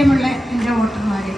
പ്രിയമുള്ള എന്റെ വോട്ടർമാരെ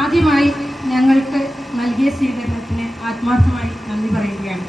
ആദ്യമായി ഞങ്ങൾക്ക് നൽകിയ സ്വീകരണത്തിന് ആത്മാർത്ഥമായി നന്ദി പറയുകയാണ്.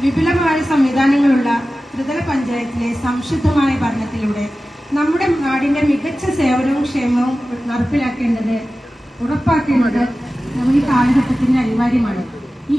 വിപുലമായ സംവിധാനങ്ങളുള്ള ത്രിതല പഞ്ചായത്തിലെ സംശുദ്ധമായ ഭരണത്തിലൂടെ നമ്മുടെ നാടിന്റെ മികച്ച സേവനവും ക്ഷേമവും നടപ്പിലാക്കേണ്ടത് ഉറപ്പാക്കേണ്ടത് നമ്മൾ ഈ കാലഘട്ടത്തിന്റെ അനിവാര്യമാണ്. ഈ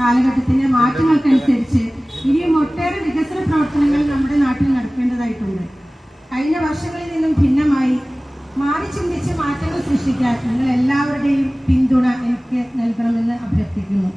കാലഘട്ടത്തിന്റെ മാറ്റങ്ങൾക്കനുസരിച്ച് ഇനിയും ഒട്ടേറെ വികസന പ്രവർത്തനങ്ങൾ നമ്മുടെ നാട്ടിൽ നടക്കേണ്ടതായിട്ടുണ്ട്. കഴിഞ്ഞ വർഷങ്ങളിൽ നിന്നും ഭിന്നമായി ചിന്തിച്ച് മാറ്റങ്ങൾ സൃഷ്ടിക്കാൻ നിങ്ങൾ എല്ലാവരുടെയും പിന്തുണ എനിക്ക് നൽകണമെന്ന് അഭ്യർത്ഥിക്കുന്നു.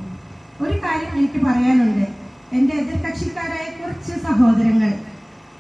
ഒരു കാര്യം എനിക്ക് പറയാനുണ്ട്. എന്റെ എതിർകക്ഷിക്കാരായ കുറച്ച് സഹോദരങ്ങൾ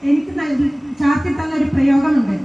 എനിക്ക് നൽകി ചാർത്തി തന്ന ഒരു പ്രയോഗമുണ്ട്.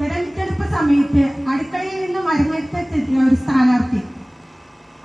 തെരഞ്ഞെടുപ്പ് സമയത്ത് അടുക്കളയിൽ നിന്ന് അരങ്ങേറ്റത്തെത്തിയ ഒരു സ്ഥാനാർത്ഥി.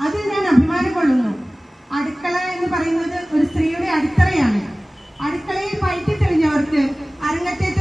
അതിൽ ഞാൻ അഭിമാനം കൊള്ളുന്നു. അടുക്കള എന്ന് പറയുന്നത് ഒരു സ്ത്രീയുടെ അടിത്തറയാണ്. അടുക്കളയിൽ പയറ്റി തെളിഞ്ഞവർക്ക് അരങ്ങത്തേക്ക്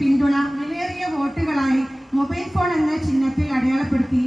പിന്തുണ വിലയേറിയ വോട്ടുകളായി മൊബൈൽ ഫോൺ എന്ന ചിഹ്നത്തിൽ അടയാളപ്പെടുത്തി.